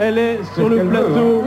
Elle est sur le plateau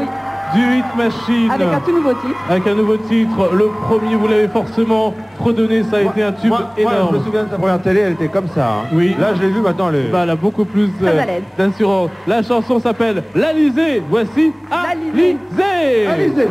du Hit Machine. Avec un tout nouveau titre. Avec un nouveau titre. Le premier, vous l'avez forcément fredonné, ça a été un tube Moi, moi, énorme. je me souviens de sa première télé, elle était comme ça. hein. Oui. Là, je l'ai vu maintenant. Bah, elle a beaucoup plus euh, d'assurance. La chanson s'appelle L'Alizé. Voici L'Alizé. Alizé. Alizé.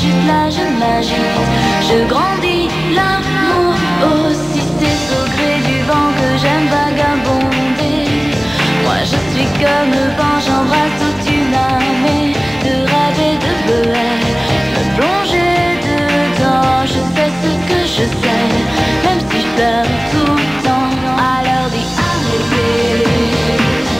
Juste là, je m'agite. Je grandis l'amour aussi. C'est au gré du vent que j'aime vagabonder. Moi, je suis comme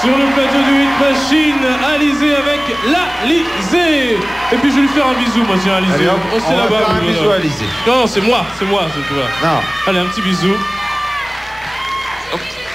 Sur le plateau du Hit Machine, Alizé avec l'Alizé. Et puis je vais lui faire un bisou, moi, tiens, Alizé. Allez, hop, Oh, c'est on va là-bas, faire un bisou voilà. à Alizé. Non, c'est moi, c'est moi, c'est toi. Non. Allez, un petit bisou.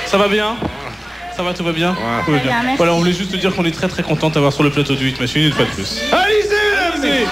Ça va bien? Ça va, tout va bien? Tout va bien, merci. Voilà, on voulait juste te dire qu'on est très très content d'avoir sur le plateau du Hit Machine une fois de plus. Alizé, Alizé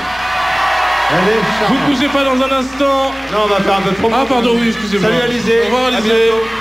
Vous ne bougez pas dans un instant. Non, on va faire un peu de promo. Ah pardon, oui, excusez-moi. Salut Alizé. Au revoir Alizé.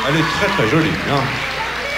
Elle est très très jolie. hein.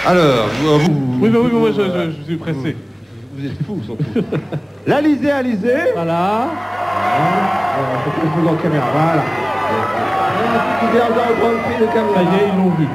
Alors, vous, vous- Oui, bah oui, bah moi je, je- je suis pressé. vous êtes fous surtout. L'Alizé, Alizé. Voilà. Voilà, vous en caméra. Voilà. Grand Prix de Ça caméra. y est, ils l'ont vu.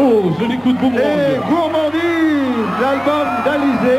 Oh, joli coup de Et boomerang. Gourmandise, l'album d'Alizé.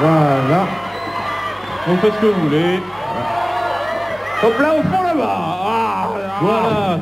Voilà. Donc faites ce que vous voulez. Hop là au fond là-bas. Ah, Voilà.